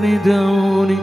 دعوني دعوني.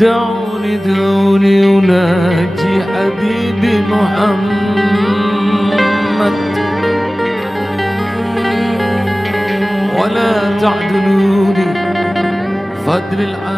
دعوني دعوني أناجي حبيبي محمد. ولا تعدلوني. فضل الحرام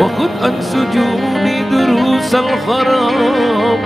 وخذ عن سجوني دروس الخراب.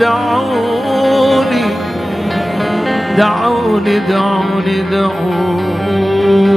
دعوني دعوني دعوني دعوني.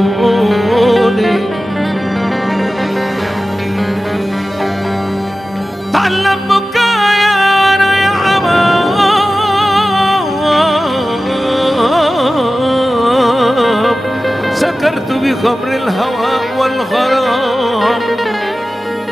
سكرت بخمر الهوى والغرام.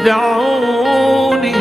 دعوني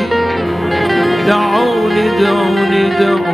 دعوني دعوني دعوني.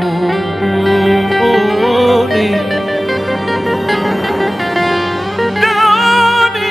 دعوني.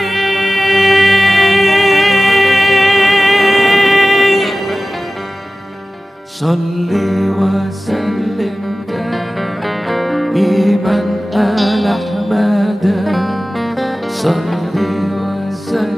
صلي وسلم.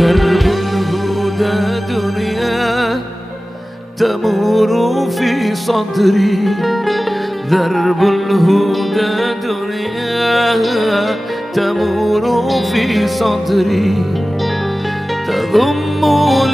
درب الهدى دنيا تمر في صدري. درب الهدى دنيا تمر في صدري. تضم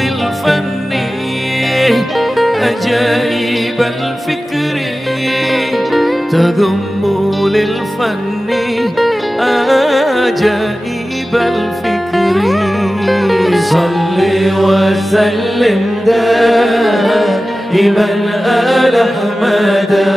للفن أجايب الفكر. تضم للفن أجائب الفكر. صل وسلم دائما آل أحمدا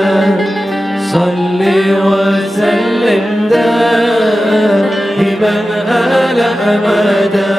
صل وسلم دائما آل أحمدا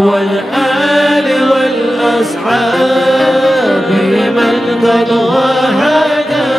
والآل والأصحاب من قد وحدا.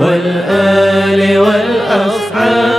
والآل والأصحاب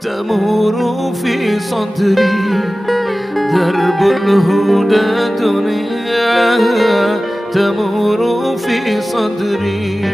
تمر في صدري درب الهدى دنيا تمر في صدري.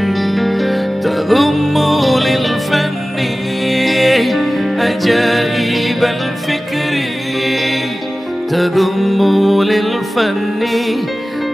تضم للفن أجائب الفكر تضم للفن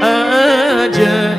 عجائب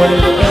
والأصحاب من وحدا والآل